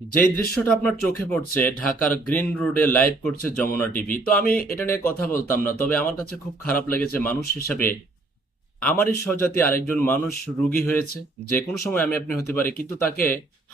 যে দৃশ্যটা আপনার চোখে পড়ছে, ঢাকার গ্রিন রোডে লাইভ করছে যমুনা টিভি তো আমি এটা নিয়ে কথা বলতাম না, তবে আমার কাছে খুব খারাপ লেগেছে মানুষ হিসাবে আমারই স্বজাতি আরেকজন মানুষ রুগী হয়েছে, যে কোনো সময় আমি আপনি হতে পারি, কিন্তু তাকে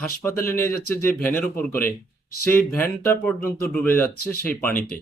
হাসপাতালে নিয়ে যাচ্ছে যে ভ্যানের উপর করে, সেই ভ্যানটা পর্যন্ত ডুবে যাচ্ছে সেই পানিতে।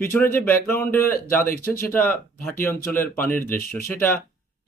পিছনে যে ব্যাকগ্রাউন্ডে যা দেখছেন, সেটা ভাটি অঞ্চলের পানির দৃশ্য, সেটা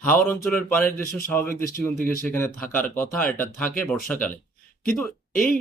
হাওর অঞ্চলের পানির দৃশ্য, স্বাভাবিক দৃষ্টিকোণ থেকে সেখানে থাকার কথা, এটা থাকে বর্ষাকালে। কিন্তু এই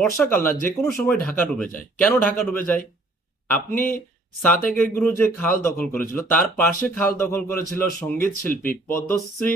বর্ষাকাল না যে কোনো সময় ঢাকা ডুবে যায়। কেন ঢাকা ডুবে যায়? আপনি সাতেকেগ্রু যে খাল দখল করেছিল, তার পাশে খাল দখল করেছিল সংগীত শিল্পী, পদ্মশ্রী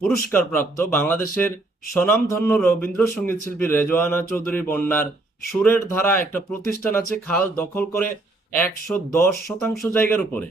পুরস্কার প্রাপ্ত বাংলাদেশের স্বনামধন্য রবীন্দ্রসঙ্গীত শিল্পী রেজওয়ানা চৌধুরী বন্যার সুরের ধারা একটা প্রতিষ্ঠান আছে খাল দখল করে একশো দশ শতাংশ জায়গার উপরে।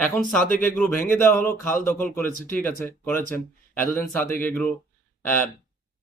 এখন সাদেক এগ্রু ভেঙে দেওয়া হলো, খাল দখল করেছে, ঠিক আছে, করেছেন। এতদিন সাদেক এগ্রু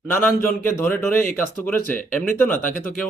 নানান জনকে ধরে টরে এই কাজ তো করেছে। এমনিতে না, তাকে তো কেউ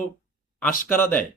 আশকারা দেয়।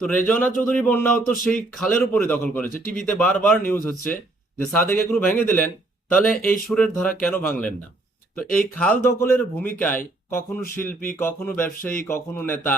তো রেজনা চৌধুরী বন্যাও তো সেই খালের উপরে দখল করেছে। টিভিতে বারবার নিউজ হচ্ছে যে সাদেক এগ্রু ভেঙে দিলেন, তাহলে এই সুরের ধারা কেন ভাঙলেন না? তো এই খাল দখলের ভূমিকায় কখনো শিল্পী, কখনো ব্যবসায়ী, কখনো নেতা,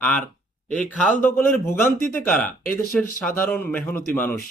আর এই খাল দখলের ভোগান্তিতে কারা? এই দেশের সাধারণ মেহনতি মানুষ।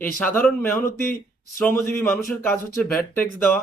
এই সাধারণ মেহনতি, শ্রমজীবী মানুষের কাজ হচ্ছে ভ্যাট ট্যাক্স দেওয়া,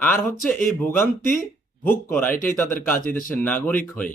আর হচ্ছে এই ভোগান্তি ভোগ করা, এটাই তাদের কাজ দেশের নাগরিক হয়ে।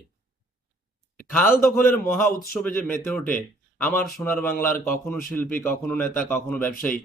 খাল দখলের মহা উৎসবে যে মেতে ওঠে, আমার সোনার বাংলার কখনো শিল্পী, কখনো নেতা, কখনো ব্যবসায়ী,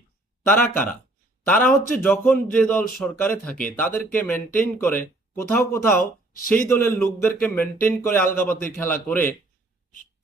তারা কারা? তারা হচ্ছে যখন যে দল সরকারে থাকে, তাদেরকে মেনটেন করে, কোথাও কোথাও সেই দলের লোকদেরকে মেনটেন করে আলগাবাতির খেলা করে,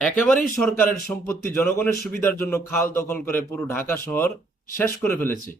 একেবারেই সরকারের সম্পত্তি, জনগণের সুবিধার জন্য খাল দখল করে পুরো ঢাকা শহর শেষ করে ফেলেছে।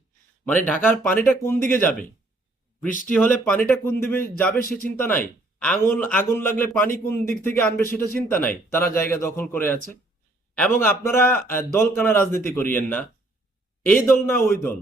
মানে ঢাকার পানিটা কোন দিকে যাবে? বৃষ্টি হলে পানিটা কোন দিকে যাবে সে চিন্তা নাই। আঙুল আগুন লাগলে পানি কোন দিক থেকে আনবে সেটা চিন্তা নাই। তারা জায়গা দখল করে আছে। এবং আপনারা আহ, দলকানা রাজনীতি করিয়েন না। এই দল না ওই দল।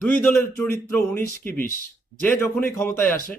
দুই দলের চরিত্র উনিশ কি বিশ। যে যখনই ক্ষমতায় আসে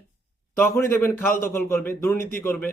তখনই দেখবেন খাল দখল করবে দুর্নীতি করবে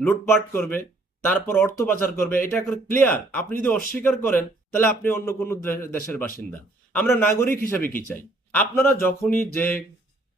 লুটপাট করবে তারপর অর্থ পাচার করবে। এটা ক্লিয়ার আপনি যদি অস্বীকার করেন তাহলে আপনি অন্য কোনো দেশের বাসিন্দা। আমরা নাগরিক হিসেবে কি চাই? আপনারা যখনই যে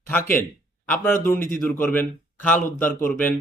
থাকেন, আপনারা দুর্নীতি দূর করবেন, খাল উদ্ধার করবেন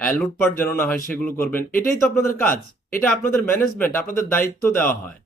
লুটপাট যেন না হয় সেগুলো করবেন, এটাই তো আপনাদের কাজ। এটা আপনাদের ম্যানেজমেন্ট আপনাদের দায়িত্ব দেওয়া হয়।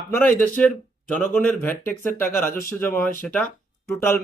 আপনারা এই দেশের জনগণের ভ্যাট ট্যাক্সের টাকা রাজস্ব জমা হয়, সেটা টোটাল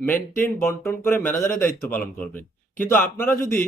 মেনটেন বন্টন করে ম্যানেজারের দায়িত্ব পালন করবেন। কিন্তু আপনারা যদি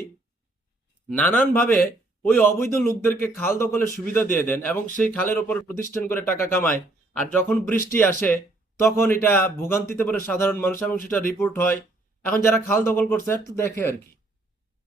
নানানভাবে ওই অবৈধ লোকদেরকে খাল দখলের সুবিধা দিয়ে দেন এবং সেই খালের ওপর প্রতিষ্ঠান করে টাকা কামায়, আর যখন বৃষ্টি আসে তখন এটা ভোগান্তিতে পড়ে সাধারণ মানুষ এবং সেটা রিপোর্ট হয়। এখন যারা খাল দখল করছে তো দেখে আর কি।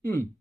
হুম।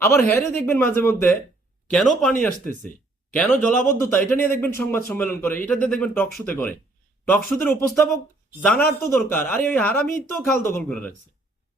আবার হ্যারে দেখবেন মাঝে মধ্যে কেন পানি আসতেছে? কেন জলাবদ্ধতা? এটা নিয়ে দেখবেন সংবাদ সম্মেলন করে এটাতে দেখবেন টকশুতে করে। টকশুতের উপস্থাপক জানার তো দরকার, আরে ওই হারামি তো খাল দখল করে রাখছে।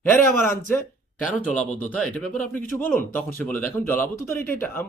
হ্যারে আবার আনছে, কেন জলাবদ্ধতা? এটা ব্যাপারে আপনি কিছু বলুন। তখন সে বলে, দেখুন, জলাবদ্ধতার এটা এটা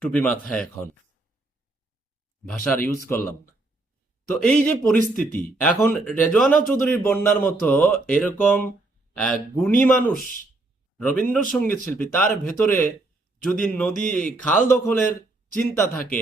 টুপি মাথায় এখন। ভাষার ইউজ করলাম না। তো এই যে পরিস্থিতি, এখন রেজওয়ানা চৌধুরীর বন্যার মতো এরকম গুণী মানুষ, রবীন্দ্রসঙ্গীত শিল্পী, তার ভেতরে যদি নদী, খাল দখলের চিন্তা থাকে,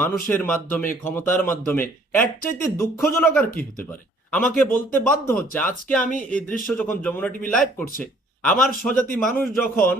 মানুষের মাধ্যমে, ক্ষমতার মাধ্যমে, এর চাইতে দুঃখজনক আর কি হতে পারে? আমাকে বলতে বাধ্য হচ্ছে, আজকে আমি এই দৃশ্য যখন যমুনা টিভি লাইভ করছে, আমার স্বজাতি মানুষ যখন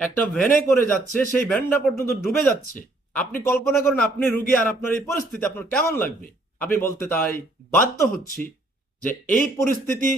একটা ভ্যানে করে যাচ্ছে, সেই ভ্যানটা পর্যন্ত ডুবে যাচ্ছে। আপনি কল্পনা করেন, আপনি রুগী আর আপনার এই পরিস্থিতি, আপনার কেমন লাগবে? আমি বলতে তাই বাধ্য হচ্ছি যে এই পরিস্থিতি,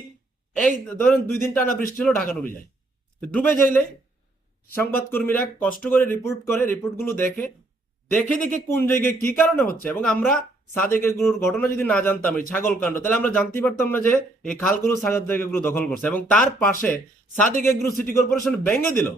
এই ধরেন দুই দিন টানা বৃষ্টি হলো, ঢাকা ডুবে যায়। ডুবে যাইলে সংবাদকর্মীরা কষ্ট করে রিপোর্ট করে রিপোর্টগুলো দেখে দেখে দেখে কোন জায়গায় কি কারণে হচ্ছে। এবং আমরা সাদেকের গুরুর ঘটনা যদি না জানতাম, এই ছাগল কাণ্ড তাহলে আমরা জানতে পারতাম না যে এই খালগুলো সাদেক এগ্রু দখল করছে। এবং তার পাশে সাদেক এগ্রু সিটি কর্পোরেশন ভেঙে দিল।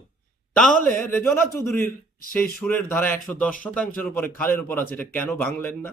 তাহলে রেজনা চৌধুরীর সেই সুরের ধারা একশো দশ শতাংশের উপরে খালের উপর আছে, এটা কেন ভাঙলেন না?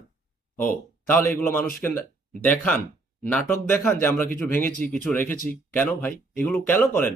ও তাহলে এগুলো মানুষকে দেখান, নাটক দেখান যে আমরা কিছু ভেঙেছি, কিছু রেখেছি। কেন ভাই? এগুলো কেন করেন?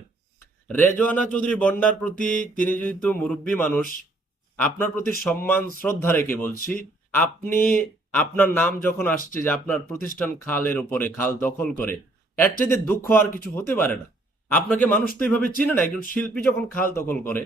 রেজওয়ানা চৌধুরী বন্ডার প্রতি তিনি যেহেতু মুরব্বী মানুষ, আপনার প্রতি সম্মান, শ্রদ্ধা রেখে বলছি, আপনি, আপনার নাম যখন আসছে যে আপনার প্রতিষ্ঠান খালের উপরে, খাল দখল করে, এর চাইতে দুঃখ আর কিছু হতে পারে না। আপনাকে মানুষ তো এইভাবে চিনে না, একজন শিল্পী যখন খাল দখল করে।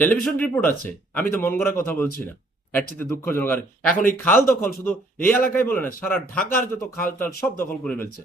টেলিভিশন রিপোর্ট আছে, আমি তো মন গড়া কথা বলছি না। এর চাইতে দুঃখজনক। আর এখন এই খাল দখল শুধু এই এলাকায় বলে না সারা ঢাকার যত খাল টাল সব দখল করে ফেলছে।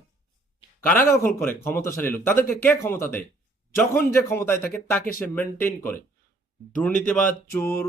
কারা দখল করে? ক্ষমতাশালী লোক। তাদেরকে কে ক্ষমতা দেয়? যখন যে ক্ষমতায় থাকে, তাকে সে মেনটেন করে। দুর্নীতিবাদ চোর,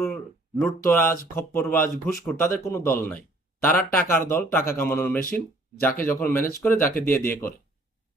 লুটতরাজ, খপ্পরবাজ, ঘুষখোর, তাদের কোনো দল নাই। তারা টাকার দল, টাকা কামানোর মেশিন যাকে যখন ম্যানেজ করে, যাকে দিয়ে দিয়ে করে।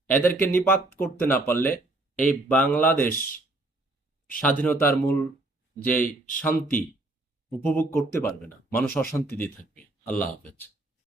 এদেরকে নিপাত করতে না পারলে এই বাংলাদেশ স্বাধীনতার মূল যে শান্তি উপভোগ করতে পারবে না। মানুষ অশান্তি দিয়ে থাকবে। আল্লাহ হাফেজ।